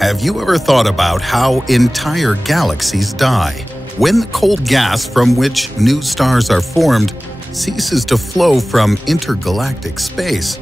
Have you ever thought about how entire galaxies die? When the cold gas from which new stars are formed ceases to flow from intergalactic space,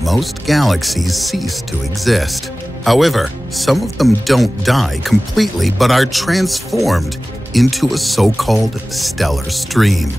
most galaxies cease to exist. However, some of them don't die completely but are transformed into a so-called stellar stream.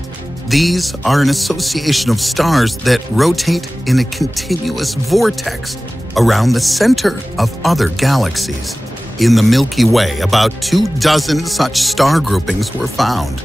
These are an association of stars that rotate in a continuous vortex around the center of other galaxies. In the Milky Way, about two dozen such star groupings were found.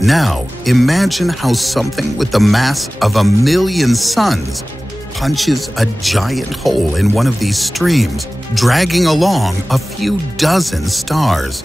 Now, imagine how something with the mass of a million suns punches a giant hole in one of these streams, dragging along a few dozen stars.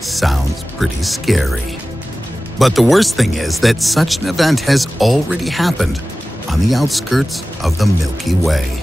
Sounds pretty scary. But the worst thing is that such an event has already happened on the outskirts of the Milky Way.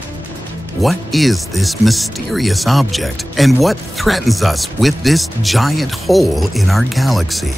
What is this mysterious object, and what threatens us with this giant hole in our galaxy?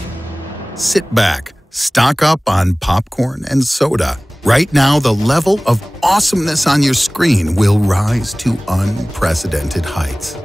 Sit back, stock up on popcorn and soda. Right now, the level of awesomeness on your screen will rise to unprecedented heights.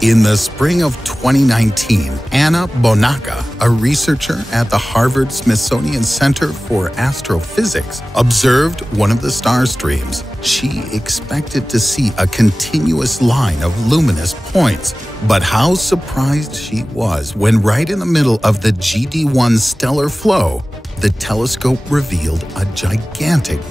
In the spring of 2019, Anna Bonaca, a researcher at the Harvard Smithsonian Center for Astrophysics, observed one of the star streams. She expected to see a continuous line of luminous points, but how surprised she was when right in the middle of the GD1 stellar flow, the telescope revealed a gigantic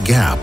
gap.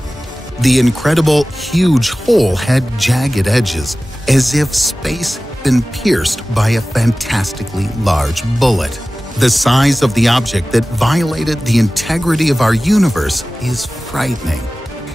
The incredible, huge hole had jagged edges, as if space been pierced by a fantastically large bullet. The size of the object that violated the integrity of our universe is frightening.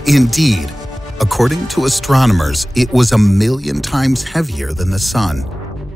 Indeed, according to astronomers, it was a million times heavier than the Sun.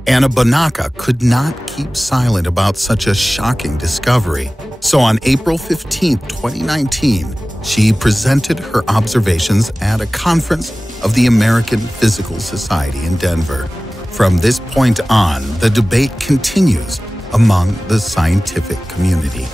Anna Bonaca could not keep silent about such a shocking discovery. So on April 15, 2019, she presented her observations at a conference of the American Physical Society in Denver. From this point on, the debate continues among the scientific community.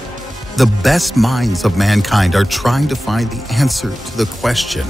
The best minds of mankind are trying to find the answer to the question,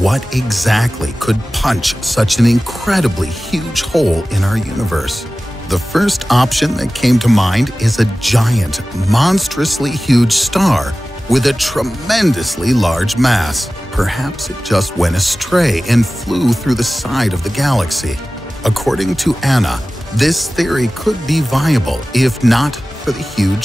what exactly could punch such an incredibly huge hole in our universe? The first option that came to mind is a giant, monstrously huge star with a tremendously large mass. Perhaps it just went astray and flew through the side of the galaxy. According to Anna, this theory could be viable if not for the huge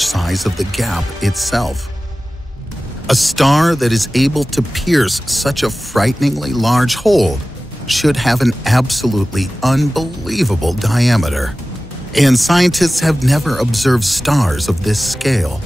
size of the gap itself. A star that is able to pierce such a frighteningly large hole should have an absolutely unbelievable diameter. And scientists have never observed stars of this scale.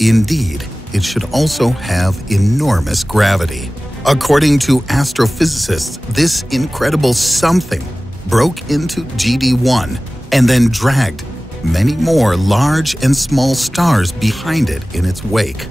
Indeed, it should also have enormous gravity. According to astrophysicists, this incredible something broke into GD1 and then dragged many more large and small stars behind it in its wake.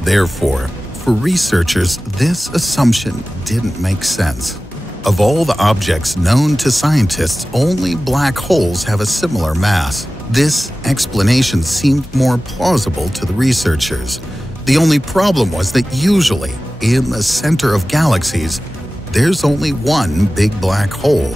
Therefore, for researchers, this assumption didn't make sense. Of all the objects known to scientists, only black holes have a similar mass. This explanation seemed more plausible to the researchers. The only problem was that usually, in the center of galaxies, there's only one big black hole,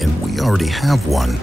and we already have one.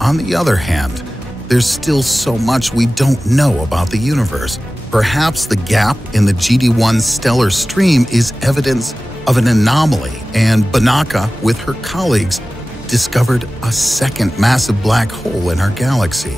On the other hand, there's still so much we don't know about the universe. Perhaps the gap in the GD1 stellar stream is evidence of an anomaly, and Bonaca, with her colleagues, discovered a second massive black hole in our galaxy.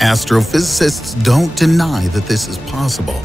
Astrophysicists don't deny that this is possible,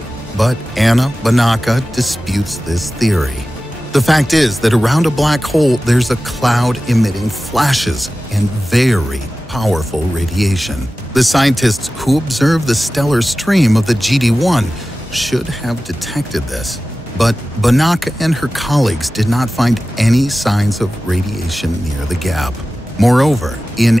but Anna Bonaca disputes this theory. The fact is that around a black hole there's a cloud emitting flashes and very powerful radiation. The scientists who observed the stellar stream of the GD1 should have detected this. But Bonaca and her colleagues did not find any signs of radiation near the gap. Moreover, in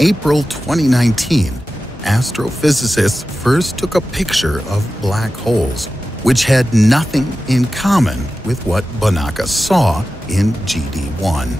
April 2019, astrophysicists first took a picture of black holes which had nothing in common with what Bonaca saw in GD1.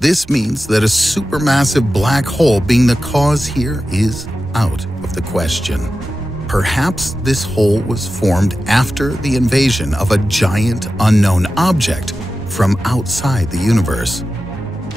This means that a supermassive black hole being the cause here is out of the question. Perhaps this hole was formed after the invasion of a giant unknown object from outside the universe.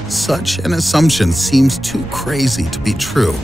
Such an assumption seems too crazy to be true.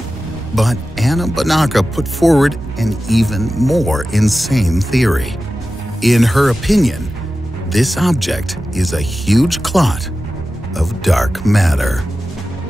But Anna Bonaca put forward an even more insane theory. In her opinion, this object is a huge clot of dark matter.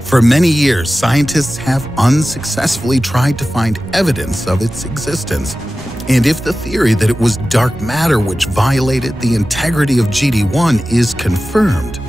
For many years, scientists have unsuccessfully tried to find evidence of its existence. And if the theory that it was dark matter which violated the integrity of GD1 is confirmed,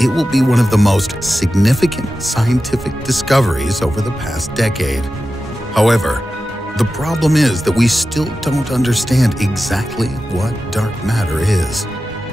it will be one of the most significant scientific discoveries over the past decade. However, the problem is that we still don't understand exactly what dark matter is.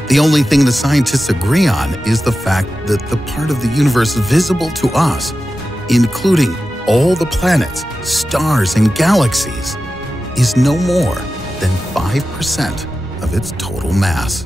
The only thing the scientists agree on is the fact that the part of the universe visible to us, including all the planets, stars, and galaxies, is no more than 5% of its total mass.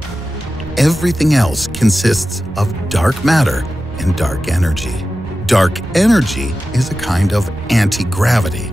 Everything else consists of dark matter and dark energy. Dark energy is a kind of anti-gravity.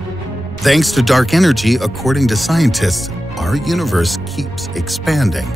Thanks to dark energy, according to scientists, our universe keeps expanding.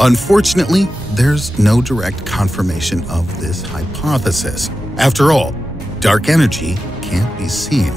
Unfortunately, there's no direct confirmation of this hypothesis. After all, dark energy can't be seen.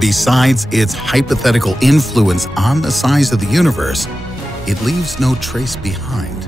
Besides its hypothetical influence on the size of the universe, it leaves no trace behind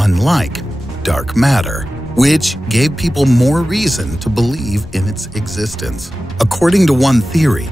unlike dark matter, which gave people more reason to believe in its existence. According to one theory,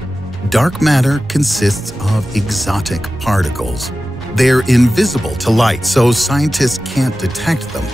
dark matter consists of exotic particles. They're invisible to light, so scientists can't detect them.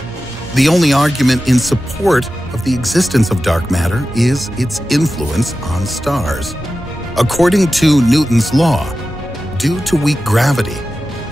The only argument in support of the existence of dark matter is its influence on stars. According to Newton's law, due to weak gravity,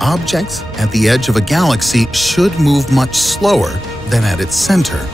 objects at the edge of a galaxy should move much slower than at its center.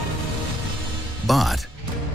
But,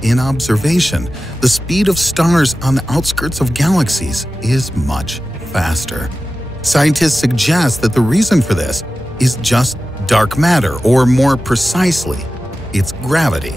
in observation, the speed of stars on the outskirts of galaxies is much faster. Scientists suggest that the reason for this is just dark matter, or more precisely, its gravity.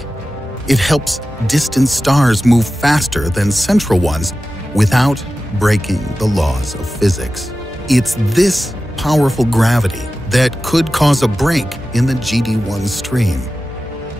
It helps distant stars move faster than central ones without breaking the laws of physics. It's this powerful gravity that could cause a break in the GD1 stream.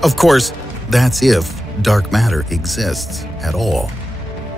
Of course, that's if dark matter exists at all.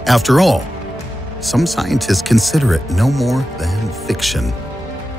After all, some scientists consider it no more than fiction.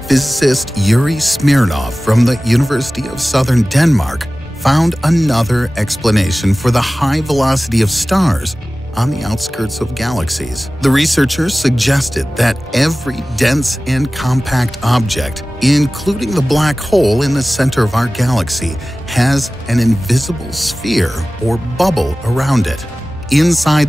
Physicist Yuri Smirnov from the University of Southern Denmark found another explanation for the high velocity of stars on the outskirts of galaxies. The researchers suggested that every dense and compact object, including the black hole in the center of our galaxy, has an invisible sphere or bubble around it. Inside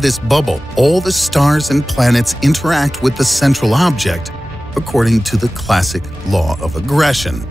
this bubble, all the stars and planets interact with the central object according to the classic law of aggression.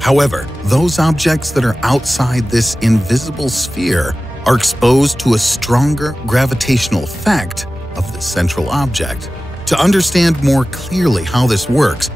However, those objects that are outside this invisible sphere are exposed to a stronger gravitational effect of the central object. To understand more clearly how this works,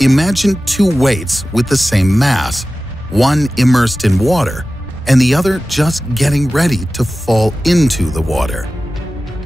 imagine two weights with the same mass, one immersed in water and the other just getting ready to fall into the water.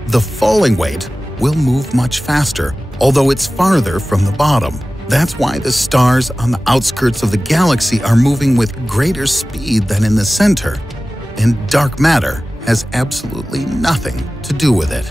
The falling weight will move much faster, although it's farther from the bottom. That's why the stars on the outskirts of the galaxy are moving with greater speed than in the center and dark matter has absolutely nothing to do with it.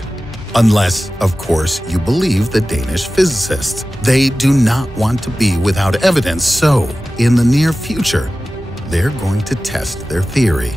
Unless, of course, you believe the Danish physicists. They do not want to be without evidence, so, in the near future, they're going to test their theory.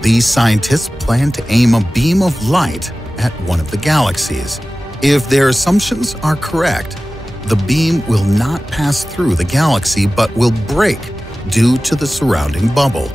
These scientists plan to aim a beam of light at one of the galaxies. If their assumptions are correct, the beam will not pass through the galaxy but will break due to the surrounding bubble.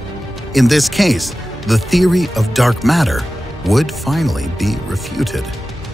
In this case, the theory of dark matter would finally be refuted.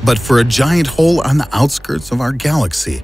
But for a giant hole on the outskirts of our galaxy,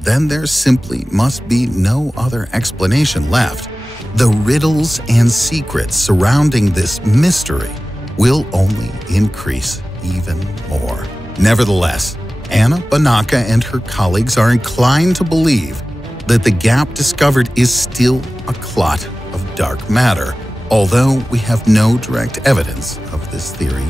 then there simply must be no other explanation left. The riddles and secrets surrounding this mystery will only increase even more. Nevertheless, Anna Bonaca and her colleagues are inclined to believe that the gap discovered is still a clot of dark matter although we have no direct evidence of this theory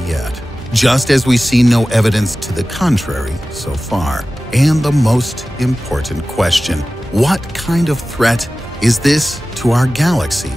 yet. Just as we see no evidence to the contrary so far. And the most important question, what kind of threat is this to our galaxy,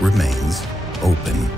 remains open.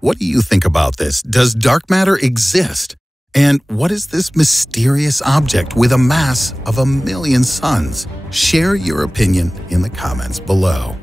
What do you think about this? Does dark matter exist? And what is this mysterious object with a mass of a million suns? Share your opinion in the comments below.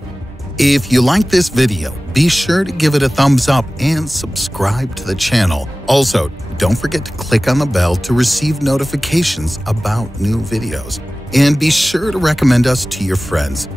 If you like this video, be sure to give it a thumbs up and subscribe to the channel. Also, don't forget to click on the bell to receive notifications about new videos. And be sure to recommend us to your friends.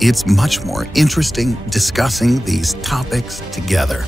It's much more interesting discussing these topics together.